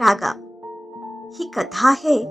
रागा. ही कथा आहे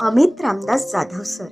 अमित रामदास जाधव सर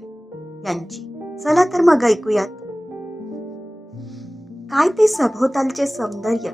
यांची. चला तर मग ऐकूयात. काय ते सभोवतालचे सौंदर्य?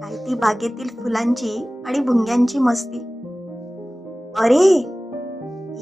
काय ती बागेतील फुलांची आणि भुंग्यांची मस्ती? अरे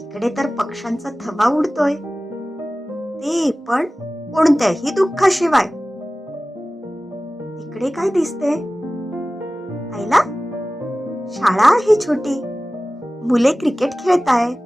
इकडे तर पक्ष्यांचा थवा उडतोय. ते पण कोणत्याही दुःखाशिवाय. इकडे काय दिसते आईला शाळा आहे छोटी. मुले क्रिकेट खेळत आहेत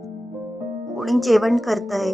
कोणी जेवण करतय.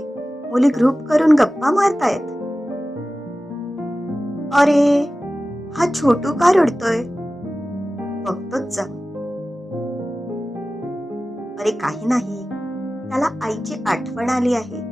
मुली ग्रुप करून गप्पा मारतायत. अरे हा छोटू का रडतोय? बघतोच जा. अरे काही नाही. त्याला आईची आठवण आली आहे.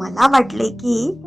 मला वाटले की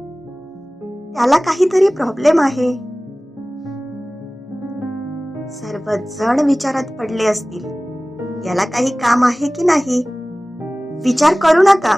त्याला काहीतरी प्रॉब्लेम आहे. सर्वजण विचारात पडले असतील. याला काही काम आहे की नाही? विचार करू नका.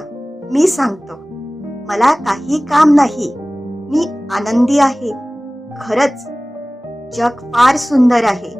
मी सांगतो. मला काही काम नाही. मी आनंदी आहे. खरच जग फार सुंदर आहे.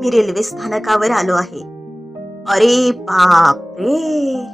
मी रेल्वे स्थानकावर आलो आहे. अरे बाप रे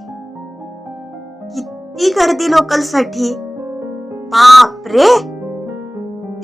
किती गर्दी लोकलसाठी बाप रे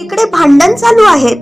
तिकडे भांडण चालू आहेत.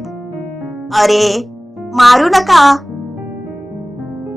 अरे मारू नका.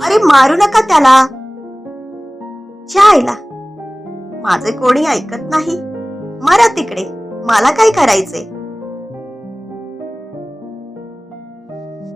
अरे मारू नका त्याला. आईला माझे कोणी ऐकत नाही. मरा तिकडे. मला काय करायचे?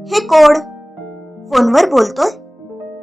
हे कोण? फोनवर बोलतोय?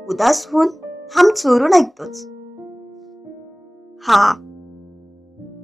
उदास होऊन हम चोरून ऐकतोच. हा.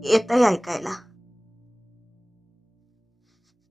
येतय ऐकायला.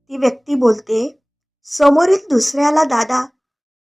ती व्यक्ती बोलते समोरील दुसऱ्याला दादा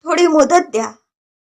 थोडी मुदत द्या.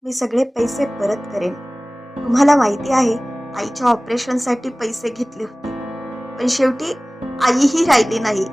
मी सगळे पैसे परत करेन. तुम्हाला माहिती आहे आईच्या ऑपरेशनसाठी पैसे घेतले होते. पण शेवटी आईही राहिली नाही.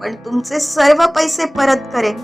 पण तुमचे सर्व पैसे परत करेन.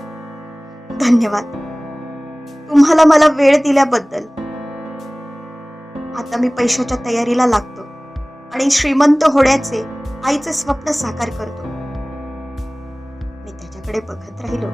धन्यवाद. तुम्हाला मला वेळ दिल्याबद्दल. आता मी पैशाच्या तयारीला लागतो आणि श्रीमंत होण्याचे आईचे स्वप्न साकार करतो. त्याच्याकडे बघत राहिलो.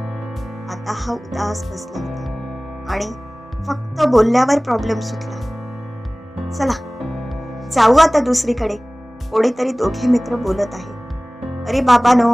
आता हा उदास बसला होता आणि फक्त बोलल्यावर प्रॉब्लेम सुटला. चला जाऊ आता दुसरीकडे. कोणीतरी दोघे मित्र बोलत आहे. अरे बाबानो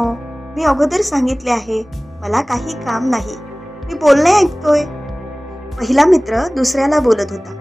मी अगोदर सांगितले आहे मला काही काम नाही. मी बोलणे ऐकतोय. पहिला मित्र दुसऱ्याला बोलत होता.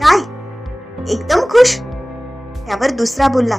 काय? एकदम खुश? त्यावर दुसरा बोलला.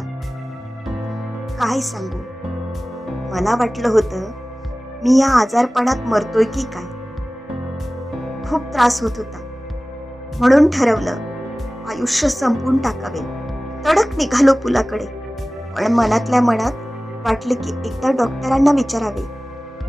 काय सांगू? मला वाटलं होतं मी या आजारपणात मरतोय की काय? खूप त्रास होत होता. म्हणून ठरवलं आयुष्य संपून टाकावे. तडक निघालो पुलाकडे. पण मनातल्या मनात वाटले की एकदा डॉक्टरांना विचारावे.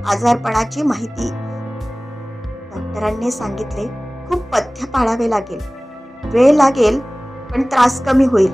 आजारपणाची माहिती डॉक्टरांनी सांगितले खूप पथ्य पाळावे लागेल. वेळ लागेल पण त्रास कमी होईल.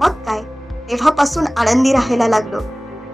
मग काय? तेव्हापासून आनंदी राहायला लागलो.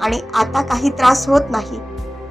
आणि आता काही त्रास होत नाही.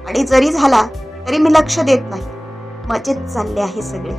आणि जरी झाला तरी मी लक्ष देत नाही. मजेत चालले आहे सगळे.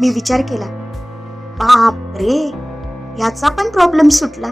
मी विचार केला बाप रे याचा पण प्रॉब्लेम सुटला.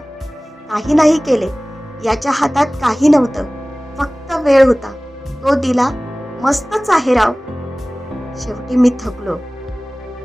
काही नाही केले. याच्या हातात काही नव्हतं. फक्त वेळ होता. तो दिला मस्तच आहे राव. शेवटी मी थकलो.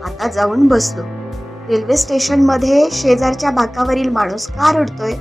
आता जाऊन बसलो. रेल्वे स्टेशनमध्ये शेजारच्या बाकावरील माणूस का रडतोय?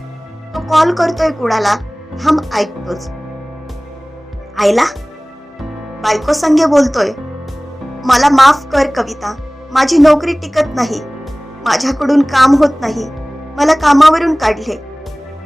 तो कॉल करतोय कुणाला? थांब ऐकतोच. आईला? बायको संगे बोलतोय. मला माफ कर कविता. माझी नोकरी टिकत नाही. माझ्याकडून काम होत नाही. मला कामावरून काढले.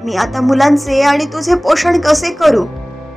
मी आता मुलांचे आणि तुझे पोषण कसे करू?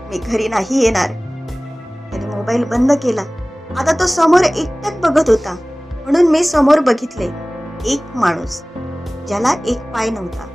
मी घरी नाही येणार. त्याने मोबाईल बंद केला. आता तो समोर एकटक बघत होता. म्हणून मी समोर बघितले. एक माणूस ज्याला एक पाय नव्हता.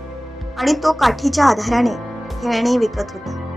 आणि तो काठीच्या आधाराने खेळणी विकत होता.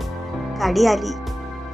गाडी आली.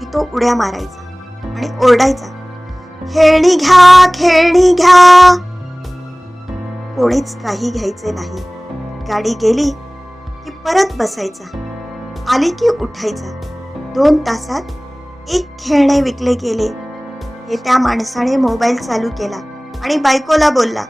की तो उड्या मारायचा आणि ओरडायचा खेळणी घ्या खेळणी घ्या. कोणीच काही घ्यायचे नाही. गाडी गेली की परत बसायचा आली की उठायचा. दोन तासात एक खेळणे विकले गेले. हे त्या माणसाने मोबाईल चालू केला आणि बायकोला बोलला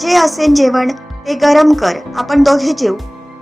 जे असेल जेवण ते गरम कर आपण दोघे जेऊ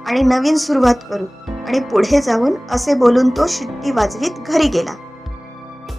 आणि नवीन सुरुवात करू. आणि पुढे जाऊन असे बोलून तो शिट्टी वाजवीत घरी गेला.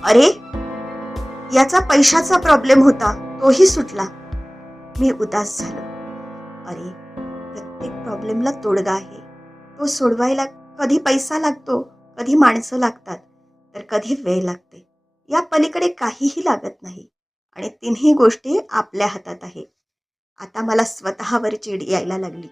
अरे याचा पैशाचा प्रॉब्लेम होता तोही सुटला. मी उदास झालो. अरे प्रत्येक प्रॉब्लेमला तोडगा आहे. तो सोडवायला कधी पैसा लागतो कधी माणसं लागतात तर कधी वेळ लागते. या पलीकडे काहीही लागत नाही. आणि तिन्ही गोष्टी आपल्या हातात आहे आता मला स्वतःवर चिड यायला लागली.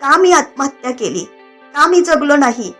का मी आत्महत्या केली? का मी जगलो नाही.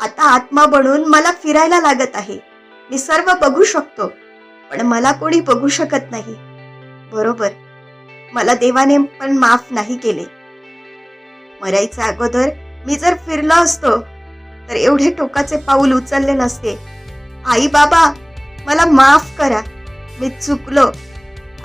आता आत्मा बनून मला फिरायला लागत आहे. मी सर्व बघू शकतो पण मला कोणी बघू शकत नाही. बरोबर. मला देवाने पण माफ नाही केले. मरायच्या अगोदर मी जर फिरलो असतो तर एवढे टोकाचे पाऊल उचलले नसते. आई बाबा मला माफ करा. मी चुकलो.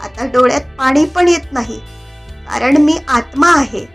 आता डोळ्यात पाणी पण येत नाही. कारण मी आत्मा आहे.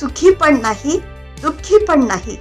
सुखी पण नाही दुःखी पण नाही.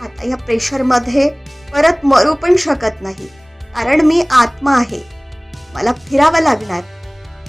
आता या प्रेशरमध्ये परत मरू पण शकत नाही. कारण मी आत्मा आहे. मला फिरावं लागणार.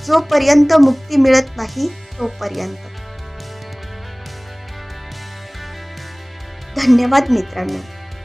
जोपर्यंत मुक्ती मिळत नाही तोपर्यंत. धन्यवाद मित्रांनो.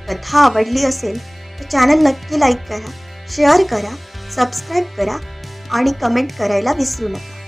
कथा आवडली असेल तर चॅनल नक्की लाईक करा शेअर करा सबस्क्राईब करा आणि कमेंट करायला विसरू नका.